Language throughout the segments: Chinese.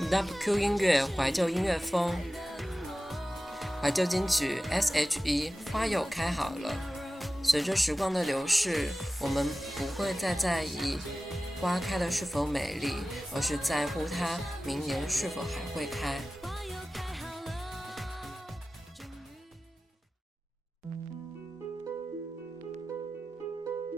WQ 音乐怀旧音乐风，怀旧金曲 S.H.E 花又开好了。随着时光的流逝，我们不会再在意花开的是否美丽，而是在乎它明年是否还会开。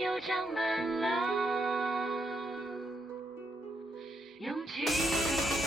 又长满了勇气。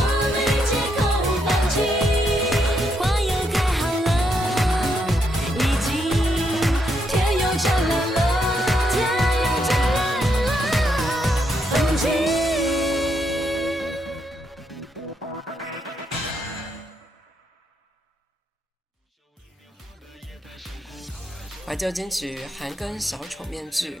怀旧金曲韩庚小丑面具，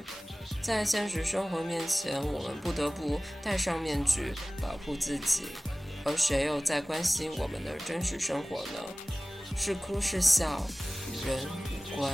在现实生活面前，我们不得不戴上面具保护自己，而谁又在关心我们的真实生活呢？是哭是笑，与人无关。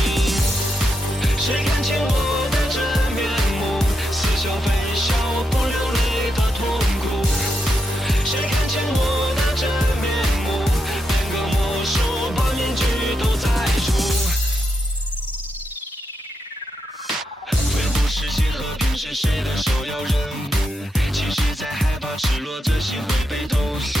是谁的手要任务？其实，在害怕赤裸这心会被投诉。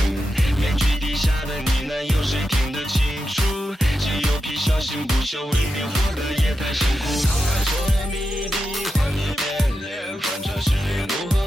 面具底下的呢喃，有谁听得清楚？只有皮小心不朽，未免活得也太辛苦。沧海做谜底，笔换你变脸，反正失烈怒和。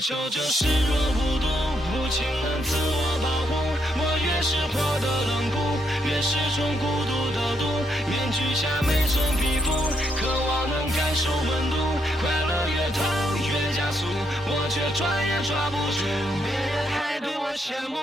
求救视若无睹，无情能自我保护。我越是活得冷酷，越是种孤独的毒。面具下每寸皮肤，渴望能感受温度。快乐越痛越加速，我却抓也抓不住。别人还对我羡慕，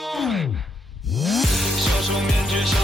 笑出面具笑。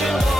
you.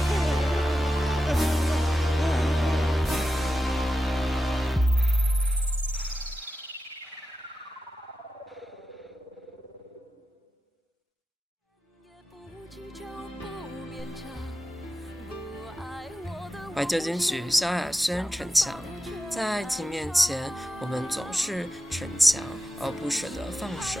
究竟许萧亚轩逞强，在爱情面前，我们总是逞强而不舍得放手。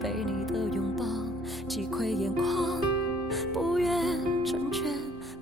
被你的拥抱击溃眼眶，不愿成全，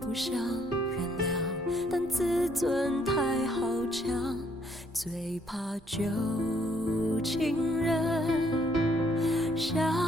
不想原谅，但自尊太好强。最怕旧情人。想。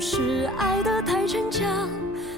是爱得太逞强，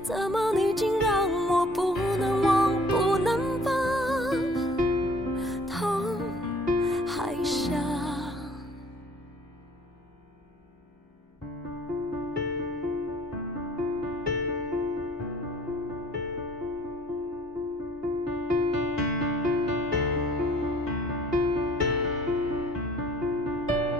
怎么你竟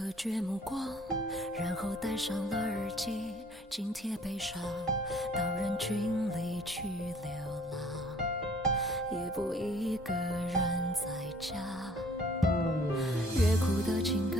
隔绝目光，然后戴上了耳机，紧贴悲伤，到人群里去流浪，也不一个人在家。越苦的情歌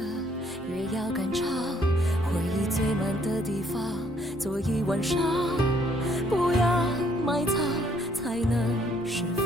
越要敢唱，回忆最满的地方，坐一晚上，不要埋藏，才能释放。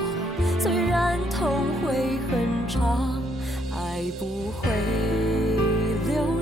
虽然痛会很长。爱不会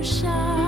伤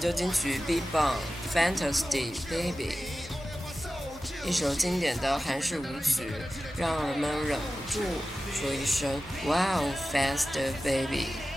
旧金曲 Be Bang Fantasy Baby，一首经典的韩式舞曲，让人们忍不住说一声 Wow Fast Baby。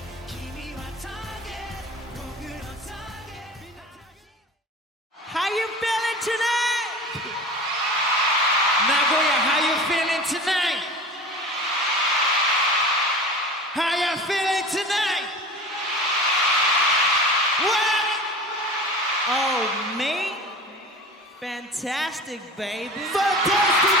Fantastic, baby. Fantastic,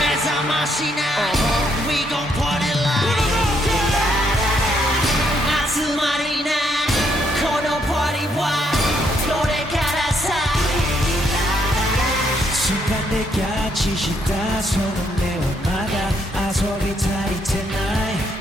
Mesa Machina. We gon' party like. Natsu Marina. Kono party wa. Flore kara sa.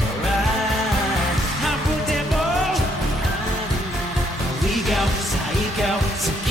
Alright 半分でも We go 最高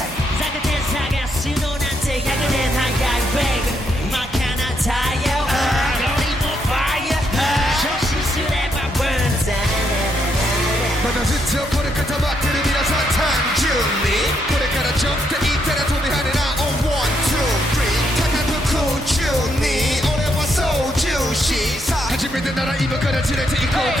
opportunity to equal.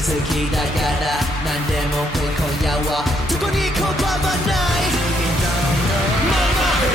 好きだから何でも来い今夜はどこに拒まない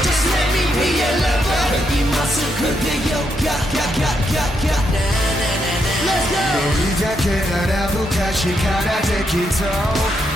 Just let me be your lover 今すぐ出ようかかかかか Let's go 恋だけなら昔からできそう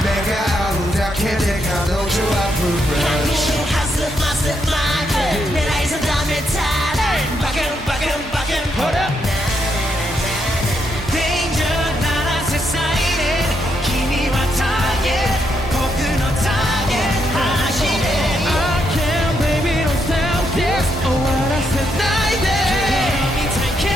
目が合うだけで彼女はプロ弾ませませませ狙い定めたらバカンバカンバカン Hold up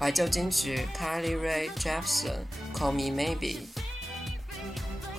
怀旧金曲，Carly Rae Jepsen《Call Me Maybe》。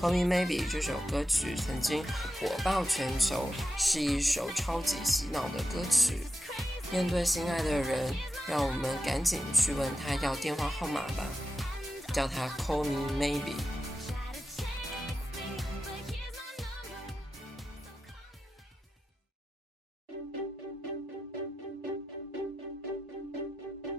《Call Me Maybe》这首歌曲曾经火爆全球，是一首超级洗脑的歌曲。面对心爱的人。让我们赶紧去问他要电话号码吧叫他 call me maybe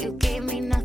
you gave me nothing.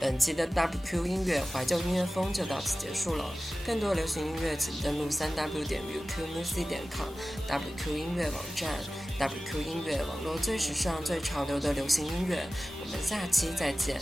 本期的 WQ 音乐怀旧音乐风就到此结束了。更多流行音乐，请登录三 W 点 WQMusic 点 com，WQ 音乐网站，WQ 音乐网络最时尚、最潮流的流行音乐。我们下期再见。